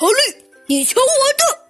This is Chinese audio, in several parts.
好嘞，你瞧我的！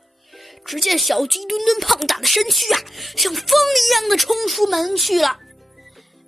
只见小鸡墩墩胖大的身躯啊，像风一样的冲出门去了。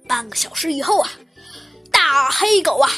半个小时以后啊，大黑狗啊，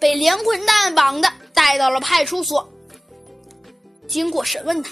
被连滚带绑的带到了派出所。经过审问呢，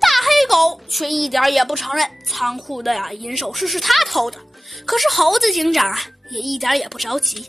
大黑狗却一点也不承认仓库的呀银首饰是他偷的。可是猴子警长啊，也一点也不着急。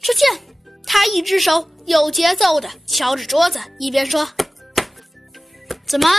只见他一只手有节奏的敲着桌子，一边说：“怎么，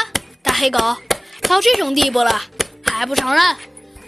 大黑狗，到这种地步了还不承认？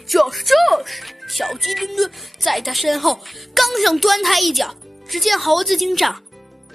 就是就是。”小鸡墩墩在他身后刚想端他一脚，只见猴子警长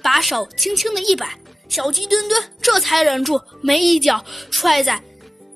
把手轻轻的一摆，小鸡墩墩这才忍住没一脚踹在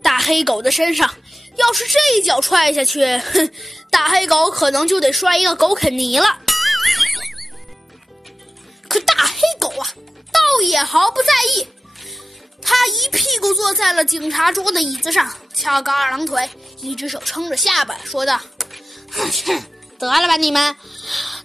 大黑狗的身上。要是这一脚踹下去，哼，大黑狗可能就得摔一个狗啃泥了。可大黑狗啊，倒也毫不在意，他一屁股坐在了警察桌的椅子上，翘个二郎腿，一只手撑着下巴，说道。哼，得了吧你们，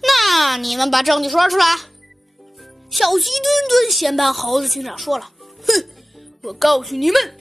那你们把证据说出来。小鸡墩墩先帮猴子警长说了，哼，我告诉你们，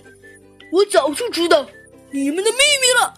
我早就知道你们的秘密了。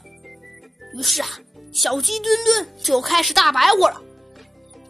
于是啊，小鸡墩墩就开始大白话了。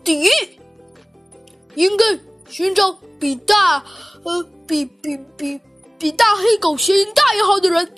第一，应该寻找比大，呃，比比比比大黑狗嫌疑大一号的人。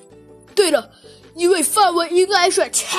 对了，因为范围应该是切。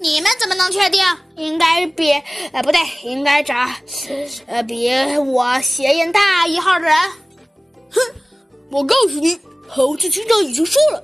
你们怎么能确定？应该比呃不对，应该找呃比我血印大一号的人。哼，我告诉你，猴子警长已经说了，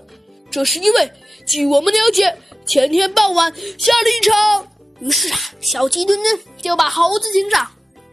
这是因为据我们了解，前天傍晚下了一场。于是啊，小鸡墩墩就把猴子警长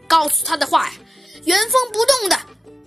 告诉他的话呀，原封不动的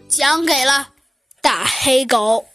讲给了大黑狗。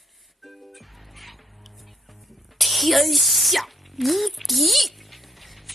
天下无敌。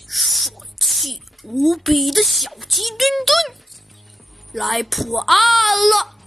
帅气无比的小鸡墩墩来破案了，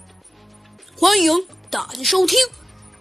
欢迎大家收听《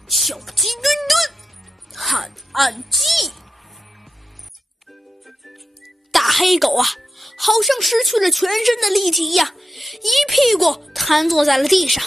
小鸡墩墩探案记》。大黑狗啊，好像失去了全身的力气一样，一屁股瘫坐在了地上。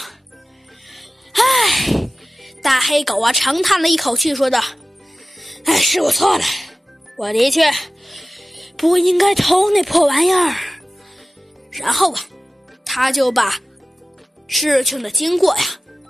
唉，大黑狗啊，长叹了一口气，说道：“哎，是我错了，我的确。”不应该偷那破玩意儿。然后啊，他就把事情的经过呀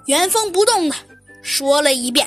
原封不动的说了一遍。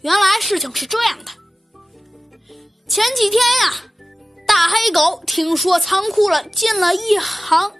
原来事情是这样的：前几天呀，大黑狗听说仓库了进了一行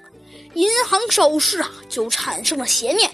银行首饰啊，就产生了邪念。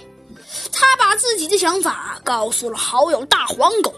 他把自己的想法告诉了好友大黄狗，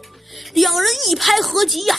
两人一拍合集呀。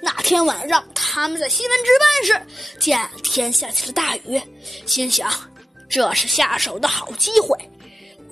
那天晚上，他们在新闻值班时，见天下起了大雨，心想这是下手的好机会。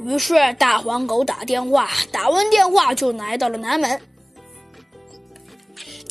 于是大黄狗打电话，打完电话就来到了南门，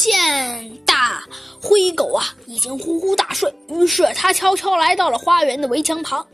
见大灰狗啊已经呼呼大睡，于是他悄悄来到了花园的围墙旁，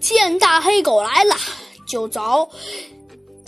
见大黑狗来了，就早。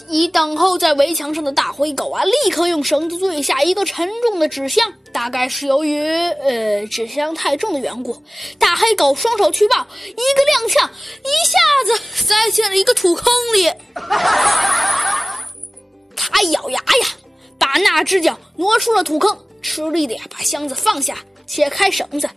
已等候在围墙上的大灰狗啊，立刻用绳子坠下一个沉重的纸箱。大概是由于呃纸箱太重的缘故，大黑狗双手去抱，一个踉跄，一下子塞进了一个土坑里。他咬牙呀，把那只脚挪出了土坑，吃力的呀把箱子放下，解开绳子，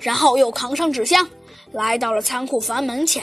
然后又扛上纸箱，来到了仓库房门前。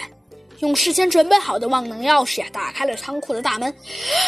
用事先准备好的万能钥匙呀，打开了仓库的大门，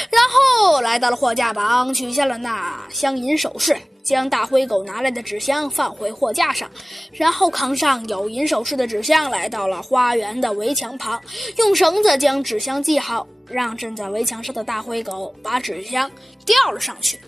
然后来到了货架旁，取下了那箱银首饰，将大灰狗拿来的纸箱放回货架上，然后扛上有银首饰的纸箱，来到了花园的围墙旁，用绳子将纸箱系好，让正在围墙上的大灰狗把纸箱吊了上去。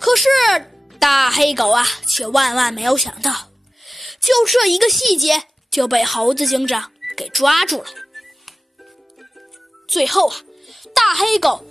可是大黑狗啊，却万万没有想到，就这一个细节就被猴子警长给抓住了。最后啊，大黑狗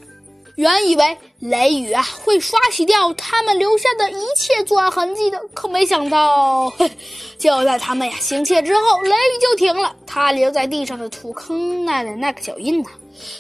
原以为雷雨啊会刷洗掉他们留下的一切作案痕迹的，可没想到，就在他们呀行窃之后，雷雨就停了。他留在地上的土坑那的那个脚印呢，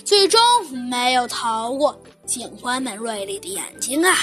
最终没有逃过警官们锐利的眼睛啊。